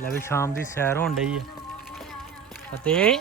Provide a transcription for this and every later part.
ਲੈ ਵੀ ਸ਼ਾਮ ਦੀ ਸੈਰ ਹੋਣ ਡਈ ਹੈ ਅਤੇ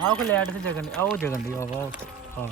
ਆਹ ਕੋ ਲੈਟ ਤੇ ਜਗਨ ਆਹ ਜਗਣ ਦੀ, ਆਹ ਵਾਹ ਆਹ।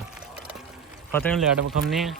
ਫਤਿਹ ਨੂੰ ਲੈਟ ਵਿਖਾਉਣੇ ਆ।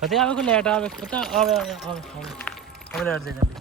ਫਤਿਹ ਆਵੇ ਕੋ ਲੈਟ ਆਵੇ ਪਤਾ ਆਵੇ ਆਵੇ ਆਵੇ ਆਵੇ ਲੈਟ ਜਗਨ ਦੀ।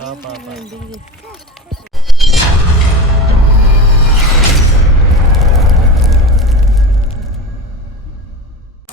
ਆ ਪਾ ਪਾ।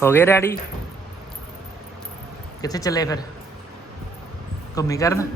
ਹੋ ਗਏ ਰੈਡੀ ਕਿੱਥੇ ਚੱਲੇ ਫਿਰ? ਘੁੰਮੀ ਕਰਨ?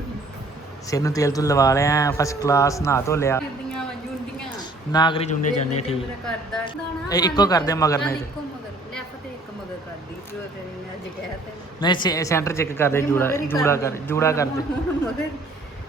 ਸਿਰ ਨੂੰ ਤੇਲ ਤੂੰ ਲਵਾ ਲਿਆ ਫਸਟ ਕਲਾਸ ਨਹਾ ਧੋ ਲਿਆ। ਦੀਆਂ ਜੁੰਡੀਆਂ। ਨਾਗਰੀ ਜੁੰਡੇ ਜਾਂਦੇ ਠੀਕ। ਕਰਦਾ। ਇਹ ਇੱਕੋ ਕਰਦੇ ਮਗਰ ਨਹੀਂ ਤੇ। ਇੱਕੋ ਮਗਰ ਲੈਫਟ ਤੇ ਇੱਕ ਮਗਰ ਕਰਦੀ ਜੋ ਤੇਰੇ ਨੇ ਅੱਜ ਕਹਿ ਤੇ ਨਹੀਂ ਸੇ- ਸੈਂਟਰ ਚੈੱਕ ਕਰਦੇ ਜੂੜਾ ਜੂੜਾ ਕਰ ਜੂੜਾ ਕਰਦੇ। ਮਗਰ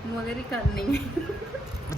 ਮਗਰ ਹੀ ਕਰਨੀ।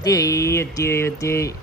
ਤੇ ਤੇ ਤੇ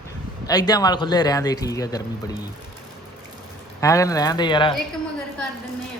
ਐਦਾਂ ਵਾਲ ਖੁੱਲੇ ਰਹਿੰਦੇ ਠੀਕ ਹੈ ਗਰਮੀ ਬੜੀ। ਹੈ ਕਿ ਰਹਿੰਦੇ ਯਾਰ? ਇੱਕ ਮਗਰ ਕਰ ਦਿੰਨੇ ਆ।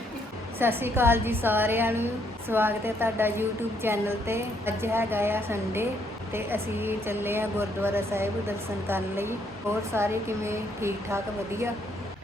ਸਤਿ ਸ਼੍ਰੀ ਅਕਾਲ ਜੀ ਸਾਰਿਆਂ ਨੂੰ। ਸਵਾਗਤ ਹੈ ਤੁਹਾਡਾ YouTube ਚੈਨਲ ਤੇ। ਅੱਜ ਹੈਗਾ ਆ ਸੰਡੇ ਤੇ ਅਸੀਂ ਚੱਲੇ ਆ ਗੁਰਦੁਆਰਾ ਸਾਹਿਬ ਦਰਸ਼ਨ ਕਰਨ ਲਈ। ਹੋਰ ਸਾਰੇ ਕਿਵੇਂ? ਠੀਕ ਠਾਕ, ਵਧੀਆ?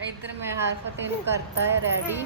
ਇੱਧਰ ਮੈਂ ਹਰ ਫਤਿਹ ਨੂੰ ਕਰਤਾ ਹੈ ਰੈਡੀ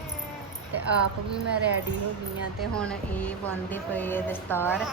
ਤੇ ਆਪ ਵੀ ਮੈਂ ਰੈਡੀ ਹੋ ਗਈ ਆ ਤੇ ਹੁਣ ਇਹ ਬੰਦੇ ਪਏ ਆ ਦਸਤਾਰ।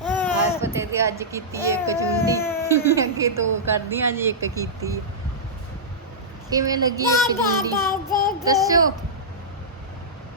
ਹਰ ਫਤਿਹ ਦੀ ਅੱਜ ਕੀਤੀ ਇੱਕ ਚੁੰਡੀ। ਅੱਗੇ ਦੋ ਕਰਦੀਆਂ ਜੀ ਇੱਕ ਕੀਤੀ। ਕਿਵੇਂ ਲੱਗੀ ਇੱਕ ਜੁੰਡੀ ਦੱਸਿਓ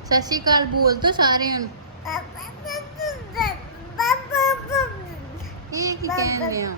ਸਤਿ ਸ਼੍ਰੀ ਅਕਾਲ ਬੋਲ ਦੋ ਸਾਰਿਆਂ ਨੂੰ। ਇਹ ਕੀ ਕਹਿੰਦੇ ਆ?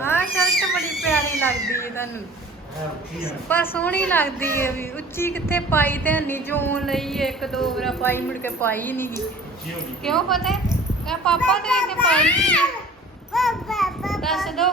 ਹਾਂ ਸ਼ਰਟ ਬੜੀ ਪਿਆਰੀ ਲੱਗਦੀ ਹੈ ਤੁਹਾਨੂੰ ਪਰ ਸੋਹਣੀ ਲੱਗਦੀ ਹੈ ਵੀ। ਉੱਚੀ ਕਿੱਥੇ ਪਾਈ ਤੇ ਨਹੀਂ ਜੋਨ ਲਈ ਇੱਕ ਦੋ ਵਾਰ ਪਾਈ, ਮੁੜ ਕੇ ਪਾਈ ਨਹੀਂ ਗਈ ਕਿਉਂ ਪਤਾ ਕਹ ਪਾਪਾ ਤੇ ਇਹਨੇ ਪਾਈ ਨਹੀਂ ਦੱਸ ਦੋ।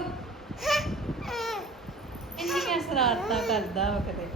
ਇੰਨੀ ਕਿਆ ਸ਼ਰਾਰਤਾਂ ਕਰਦਾ ਵਾ ਕਦੇ।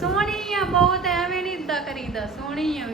ਸੋਹਣੀ ਆ ਬਹੁਤ ਐਵੇਂ ਨਹੀਂ ਇਦਾਂ ਕਰੀਦਾ ਸੋਹਣੀ ਆ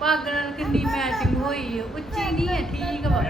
ਪੱਗ ਨਾਲ ਕਿੰਨੀ ਮੈਚਿੰਗ ਹੋਈ ਆ ਉੱਚੀ ਨਹੀਂ ਹੈ ਠੀਕ ਵਾ।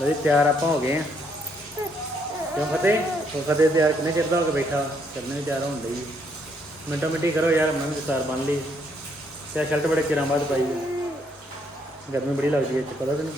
ਲੋ ਤਿਆਰ ਆਪਾਂ ਹੋ ਗਏ ਆ। ਕਿਉਂ ਫਤਿਹ? ਉਹ ਫਤਿਹ ਤਿਆਰ ਕਿੰਨੇ ਚਿਰ ਦਾ ਹੋ ਕੇ ਬੈਠਾ? ਚੱਲਣੇ ਵੀ ਤਿਆਰ ਹੋਣ ਲਈ ਮਿੰਟੋ ਮਿੰਟੀ ਕਰੋ ਯਾਰ ਮੈਂ ਵੀ ਸਾਰ ਬੰਨ ਲਈ। ਤੇ ਸ਼ਰਟ ਬੜੇ ਚਿਰਾਂ ਬਾਅਦ ਪਾਈ ਹੈ ਗਰਮੀ ਬੜੀ ਲੱਗਦੀ ਹੈ ਇਹ 'ਚ ਪਤਾ ਤੈਨੂੰ?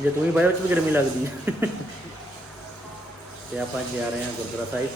ਜੇ ਤੂੰ ਹੀ ਪਾਇਆ ਉਹ ਵੀ ਗਰਮੀ ਲੱਗਦੀ ਹੈ। ਤੇ ਆਪਾਂ ਜਾ ਰਹੇ ਹਾਂ ਗੁਰਦੁਆਰਾ ਸਾਹਿਬ।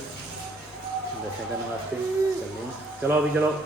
ਦਰਸ਼ਨ ਕਰਨ ਵਾਸਤੇ ਚੱਲੇ ਚਲੋ ਵੀ ਚਲੋ,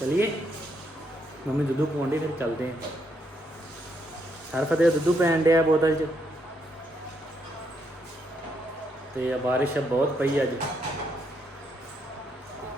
ਚਲਿਏ। ਮੰਮੀ ਦੁੱਧੂ ਪਾਉਂਦੇ ਫਿਰ ਚੱਲਦੇ ਹਾਂ। ਹਰ ਫਤਿਹ ਦੁੱਧੂ ਪੈਣ ਡਿਆ ਬੋਤਲ 'ਚ। ਤੇ ਆ ਬਾਰਿਸ਼ ਬਹੁਤ ਪਈ ਅੱਜ।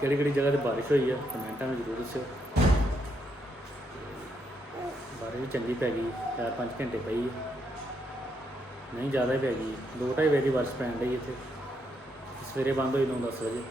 ਕਿਹੜੀ ਕਿਹੜੀ ਜਗ੍ਹਾ ਤੇ ਬਾਰਿਸ਼ ਹੋਈ ਆ, ਕਮੈਂਟਾਂ ਵਿੱਚ ਜ਼ਰੂਰ ਦੱਸਿਓ। ਬਾਰਿਸ਼ ਵੀ ਚੰਗੀ ਪੈ ਗਈ 4-5 ਘੰਟੇ ਪਈ ਆ। ਨਹੀਂ ਜ਼ਿਆਦਾ ਹੀ ਪੈ ਗਈ। ਦੋ ਢਾਈ ਵਜੇ ਦੀ ਬਾਰਿਸ਼ ਪੈਣ ਡਈ ਇੱਥੇ। ਸਵੇਰੇ ਬੰਦ ਹੋਈ 9-10 ਵਜੇ।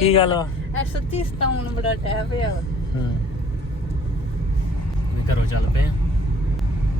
ਕੀ ਗੱਲ ਐ ਸੱਚੀ ਸਤਾਉਣ ਬੜਾ ਟਹਿ ਪਿਆ ਵਾ। ਹੂੰ। ਵੀ ਘਰੋਂ ਚੱਲ ਪਏ ਆ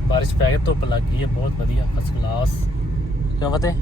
ਬਾਰਿਸ਼ ਪੈ ਗਈ ਧੁੱਪ ਲੱਗ ਗਈ ਹੈ ਬਹੁਤ ਵਧੀਆ ਫਸਟ ਕਲਾਸ ਕਿਉਂ ਫਤਿਹ?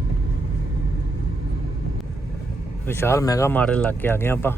ਵਿਸ਼ਾਲ ਮੈਗਾ ਮਾਡਲ ਲੱਗ ਕੇ ਆ ਗਏ ਆਪਾਂ।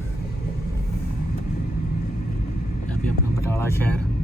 ਇਹ ਵੀ ਆਪਣਾ ਬਟਾਲਾ ਸ਼ਹਿਰ।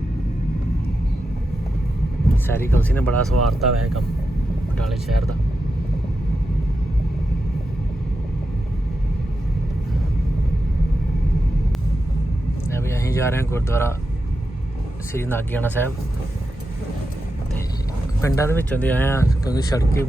ਸੈਰੀ ਕਲਸੀ ਨੇ, ਬੜਾ ਸਵਾਰਤਾ ਵੈ ਕੰਮ, ਬਟਾਲੇ ਸ਼ਹਿਰ ਦਾ। ਇਹ ਵੀ ਅਸੀਂ ਜਾ ਰਹੇ ਹਾਂ ਗੁਰਦੁਆਰਾ, ਸ੍ਰੀ ਨਾਗਿਆਣਾ ਸਾਹਿਬ। ਤੇ ਪਿੰਡਾਂ ਦੇ ਵਿੱਚੋਂ ਦੇ ਆਏ ਆ, ਕਿਉਂਕਿ ਸੜਕ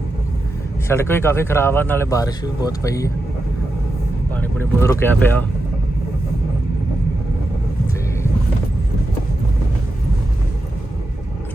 ਸੜਕ ਵੀ ਕਾਫੀ ਖਰਾਬ ਆ, ਨਾਲੇ ਬਾਰਿਸ਼ ਵੀ ਬਹੁਤ ਪਈ ਹੈ ਪਾਣੀ ਪੂਣੀ ਬਹੁਤ ਰੁਕਿਆ ਪਿਆ।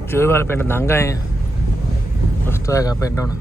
ਚੋਈਵਾਲ ਪਿੰਡ ਲੰਘ ਆਏ ਆ। ਉਸ ਤੋਂ ਹੈਗਾ ਪਿੰਡ ਹੁਣ।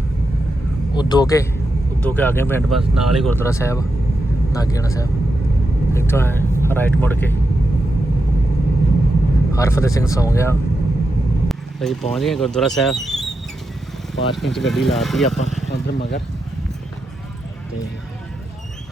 ਉਦੋਂ ਕੇ ਉਦੋਂ ਕੇ ਆ ਗਏ ਪਿੰਡ ਬਸ, ਨਾਲ ਹੀ ਗੁਰਦੁਆਰਾ ਸਾਹਿਬ, ਨਾਗਿਆਣਾ ਸਾਹਿਬ। ਇੱਥੋਂ ਆਏ ਰਾਈਟ ਮੁੜ ਕੇ। ਹਰਫਤਿਹ ਸਿੰਘ ਸੌਂ ਗਿਆ। ਅਸੀਂ ਪਹੁੰਚ ਗਏ ਗੁਰਦੁਆਰਾ ਸਾਹਿਬ। ਪਾਰਕਿੰਗ 'ਚ ਗੱਡੀ ਲਾਤੀ ਆਪਾਂ, ਉਧਰ ਮਗਰ। ਤੇ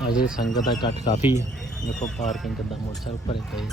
ਅਜੇ ਸੰਗਤ ਦਾ ਇਕੱਠ ਕਾਫੀ ਹੈ। ਦੇਖੋ ਪਾਰਕਿੰਗ ਕਿੱਦਾਂ ਮੋਟਰਸਾਈਕਲ ਭਰੇ ਪਏ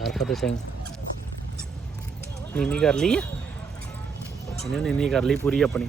ਤੇ ਸਿੰਘ। ਨੀਨੀ ਕਰ ਲਈ ਹੈ ਇਹਨੇ ਨੀਨੀ ਕਰ ਲਈ ਪੂਰੀ ਆਪਣੀ।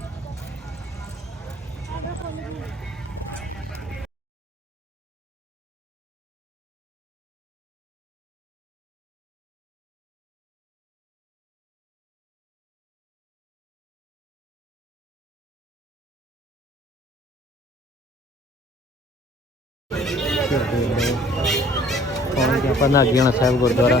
ਆਪਾਂ ਨਾਗੀਆਣਾ ਸਾਹਿਬ ਗੁਰਦੁਆਰਾ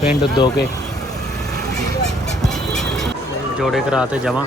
ਪਿੰਡ ਦੋਕੇ ਜੋੜੇ ਕਰਾ ਤੇ ਜਾਵਾਂ।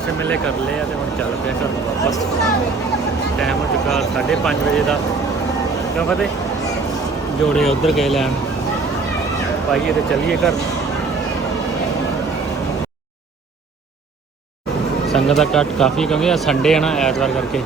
ਦਰਸ਼ਨ ਮੇਲੇ ਕਰ ਲਏ ਆ ਤੇ ਹੁਣ ਚੱਲ ਪਿਆ ਘਰ ਨੂੰ ਵਾਪਸ। ਟਾਈਮ ਹੋ ਚੁੱਕਾ 5:30 ਵਜੇ ਦਾ। ਕਿਉਂ ਫਤਿਹ? ਜੋੜੇ ਉਧਰ ਗਏ ਲੈਣ। ਪਾਈਏ ਤੇ ਚੱਲੀਏ ਘਰ। ਸੰਗਤ ਦਾ ਕੱਟ ਕਾਫੀ ਕਿਉਂਕਿ ਆ ਸੰਡੇ ਆ ਨਾ ਐਤਵਾਰ ਕਰਕੇ।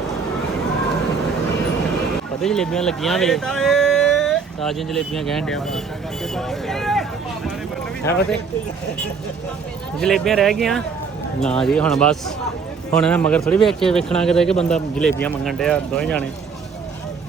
ਪਤਾ ਜਲੇਬੀਆਂ ਲੱਗੀਆਂ ਵੇ। ਤਾਜ਼ੀਆਂ ਜਲੇਬੀਆਂ ਕਹਿਣ ਡਿਆ ਹੈ ਫਤਿਹ? ਜਲੇਬੀਆਂ ਰਹਿ ਗਈਆਂ? ਨਾ ਜੀ, ਹੁਣ ਬਸ, ਹੁਣ ਮੈਂ ਮਗਰ ਥੋੜੀ ਵੇਖ ਕੇ ਵੇਖਣਾ ਕਿਤੇ ਕਿ ਬੰਦਾ ਜਲੇਬੀਆਂ ਮੰਗਣ ਡਿਆ ਦੋਵੇਂ ਜਾਣੇ।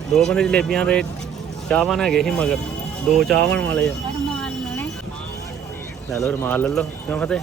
ਦੋ ਬੰਦੇ ਜਲੇਬੀਆਂ ਦੇ ਚਾਹਵਾਨ ਹੈਗੇ ਸੀ ਮਗਰ, ਦੋ ਚਾਹਵਾਨ ਵਾਲੇ ਆ। ਲੈ ਲਓ, ਰੁਮਾਲ ਲੈ ਲਓ, ਕਿਉਂ ਫਤਿਹ?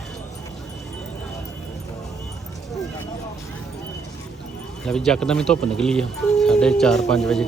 ਲੈ ਵੀ ਜੱਕਦਮ ਹੀ ਧੁੱਪ ਨਿਕਲੀ ਆ, ਸਾਢੇ 4-5 ਵਜੇ।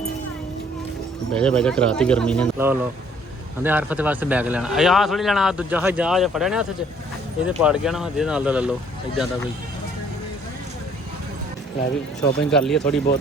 ਬਹਿ ਜਾ ਬਹਿ ਜਾ, ਕਰਾਤੀ ਗਰਮੀ ਨੇ। ਲਓ ਲਓ, ਕਹਿੰਦੇ ਹਰ ਫਤਿਹ ਵਾਸਤੇ ਬੈਗ ਲੈਣਾ। ਆ ਥੋੜੀ ਲੈਣਾ ਦੂਜਾ ਹਾ ਜਾ, ਫੜਿਆ ਨੇ ਹੱਥ 'ਚ। ਇਹਦੇ ਪਾੜ ਗਿਆ ਨਾ, ਇਹਦੇ ਨਾਲ ਦਾ ਲੈ ਲਓ ਇਦਾਂ ਦਾ ਕੋਈ। ਲੈ ਵੀ ਸ਼ਾਪਿੰਗ ਕਰ ਲਈਏ ਥੋੜੀ ਬਹੁਤ।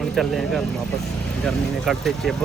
ਹੁਣ ਚੱਲਦੇ ਆ ਘਰ ਨੂੰ ਵਾਪਸ। ਗਰਮੀ ਨੇ ਕੱਢਤੇ ਚਿੱਬ।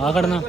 ਆ ਕੱਢਣਾ।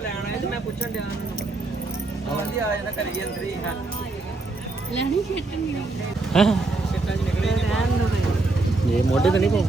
ਲੈਣੀ ਛੇਟਣੀ ਹੈ? ਰਹਿਣ ਨੂੰ ਇਹ ਮੋਢੇ ਤੇ ਨਹੀਂ ਪਾਉ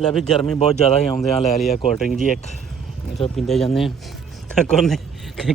ਲੈ ਵੀ ਗਰਮੀ ਬਹੁਤ ਜ਼ਿਆਦਾ ਹੀ ਆਉਂਦੇ ਆ, ਲੈ ਲਿਆ ਕੋਲਡ ਡਰਿੰਕ ਜੀ ਇੱਕ। ਇਥੋਂ ਪੀਂਦੇ ਜਾਂਦੇ ਆ। ਠਾਕੁਰ ਨੇ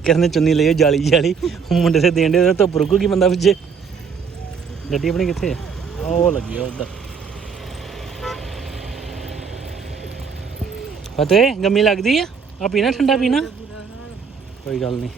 ਕਹਿੰਦੇ ਚੁੰਨੀ ਲਈ ਜਾਲੀ ਜਾਲੀ। ਮੁੰਡੇ ਦੇ ਦੇਣ ਦੇ ਧੁੱਪ ਰੁਕੂਗੀ ਬੰਦਾ ਵਿੱਚੇ। ਗੱਡੀ ਆਪਣੀ ਕਿੱਥੇ ਆ? ਉਹ ਲੱਗੀ ਆ ਉਧਰ। ਫਤਿਹ ਗੰਮੀ ਲੱਗਦੀ ਆ? ਆ ਪੀਣਾ, ਠੰਡਾ ਪੀਣਾ? ਕੋਈ ਗੱਲ ਨਹੀਂ।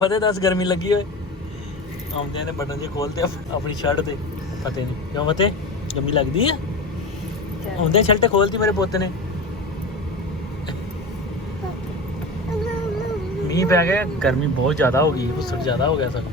ਫਤਿਹ, ਦੱਸ ਗਰਮੀ ਲੱਗੀ ਓਏ ਆਉਂਦੇ ਨੇ ਬਟਨ ਜੇ ਖੋਲਦੇ ਆਪਣੀ ਸ਼ਰਟ ਤੇ। ਫਤਿਹ ਨੇ ਕਿਉਂ ਫਤਿਹ ਗਰਮੀ ਲੱਗਦੀ ਆ। ਆਉਂਦੇ ਸ਼ਰਟ ਖੋਲਤੀ ਮੇਰੇ ਪੁੱਤ ਨੇ। ਮੀਂਹ ਪੈ ਗਿਆ ਗਰਮੀ ਬਹੁਤ ਜ਼ਿਆਦਾ ਹੋ ਗਈ ਹੁਸੜ ਜ਼ਿਆਦਾ ਹੋ ਗਿਆ ਸਾਨੂੰ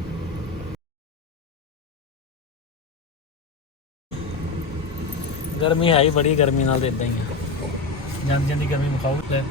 ਗਰਮੀ ਹੈ ਹੀ ਬੜੀ ਗਰਮੀ ਨਾਲ ਤੇ ਇਦਾਂ ਹੀ ਆ। ਜਾਂਦੀ ਜਾਂਦੀ ਗਰਮੀ ਮੁਕਾਉ ਲੈ।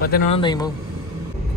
ਫਤਿਹ ਨੂੰ ਨਹੀਂ ਬਹੁ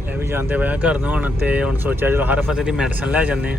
ਇਹ ਵੀ ਜਾਂਦੇ ਪਏ ਘਰ ਨੂੰ ਹੁਣ ਤੇ ਹੁਣ ਸੋਚਿਆ ਚਲੋ ਹਰ ਫਤਿਹ ਦੀ ਮੈਡੀਸਨ ਲੈ ਜੰਨੇ ਆ।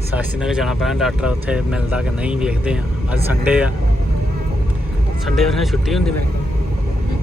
ਸਾਸੀ ਨਗਰ ਜਾਣਾ ਪੈਣਾ ਡਾਕਟਰ ਉੱਥੇ ਮਿਲਦਾ ਕਿ ਨਹੀਂ ਵੇਖਦੇ ਆ। ਅੱਜ ਸੰਡੇ ਆ। ਸੰਡੇ ਉਹਨਾਂ ਛੁੱਟੀ ਹੁੰਦੀ ਮੇਰੇ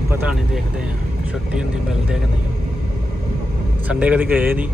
ਪਤਾ ਨਹੀਂ ਦੇਖਦੇ ਆ, ਛੁੱਟੀ ਹੁੰਦੀ ਮਿਲਦੇ ਕਿ ਨਹੀਂ। ਸੰਡੇ ਕਦੀ ਗਏ ਨਹੀਂ।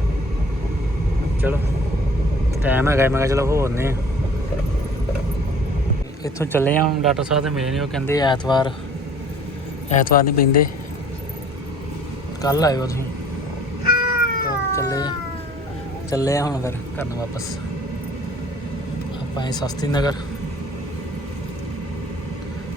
ਚਲੋ ਟਾਈਮ ਹੈਗਾ, ਮੈਂ ਕਿਹਾ ਚਲੋ ਹੋ ਆਉਂਦੇ ਆ। ਇੱਥੋਂ ਚੱਲੇ ਆ ਹੁਣ ਡਾਕਟਰ ਸਾਹਿਬ ਦੇ ਮਿਲੇ ਨੇ, ਉਹ ਕਹਿੰਦੇ ਐਤਵਾਰ ਐਤਵਾਰ ਨਹੀਂ ਪੈਂਦੇ। ਕੱਲ ਆਇਓ ਤੁਸੀਂ। ਤਾਂ ਚੱਲੇ ਆ। ਚੱਲੇ ਆ ਹੁਣ ਫਿਰ ਘਰ ਨੂੰ ਵਾਪਸ। ਆਪਾਂ ਇਹ ਸਸਤੀ ਨਗਰ।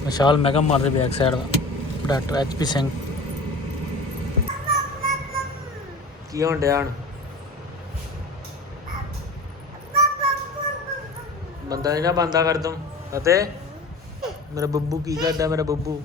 ਵਿਸ਼ਾਲ ਮੈਗਾ ਮਾਰ ਦੇ ਬੈਕ ਸਾਈਡ ਦਾ। Doctor H P Singh. ਕੀ ਹੋਣ ਡਿਆ ਹੁਣ? ਬੰਦਾ ਨਹੀਂ ਨਾ ਬੰਦਾ ਕਰ ਦੂੰ। ਅਤੇ ਮੇਰਾ ਬੱਬੂ ਕੀ ਕਰਦਾ, ਮੇਰਾ ਬੱਬੂ?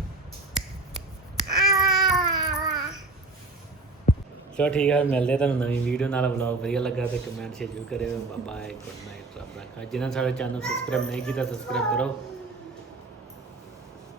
ਚਲੋ ਠੀਕ ਹੈ ਮਿਲਦੇ ਆ ਤੁਹਾਨੂੰ ਨਵੀਂ ਵੀਡੀਓ ਨਾਲ ਵਲੌਗ ਵਧੀਆ ਲੱਗਾ ਤੇ ਕਮੈਂਟ ਸ਼ੇਅਰ ਜ਼ਰੂਰ ਕਰਿਓ। ਬਾਏ ਗੁੱਡ ਨਾਈਟ ਰੱਬ ਰੱਖਾ ਜਿਨ੍ਹਾਂ ਨੇ ਸਾਡੇ ਚੈਨਲ ਸਬਸਕ੍ਰਾਈਬ ਨਹੀਂ ਕੀਤਾ ਸਬਸਕ੍ਰਾਈਬ ਕਰੋ।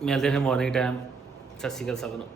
ਮਿਲਦੇ ਫਿਰ ਮਾਰਨਿੰਗ ਟਾਈਮ ਸਤਿ ਸ਼੍ਰੀ ਅਕਾਲ ਸਭ ਨੂੰ।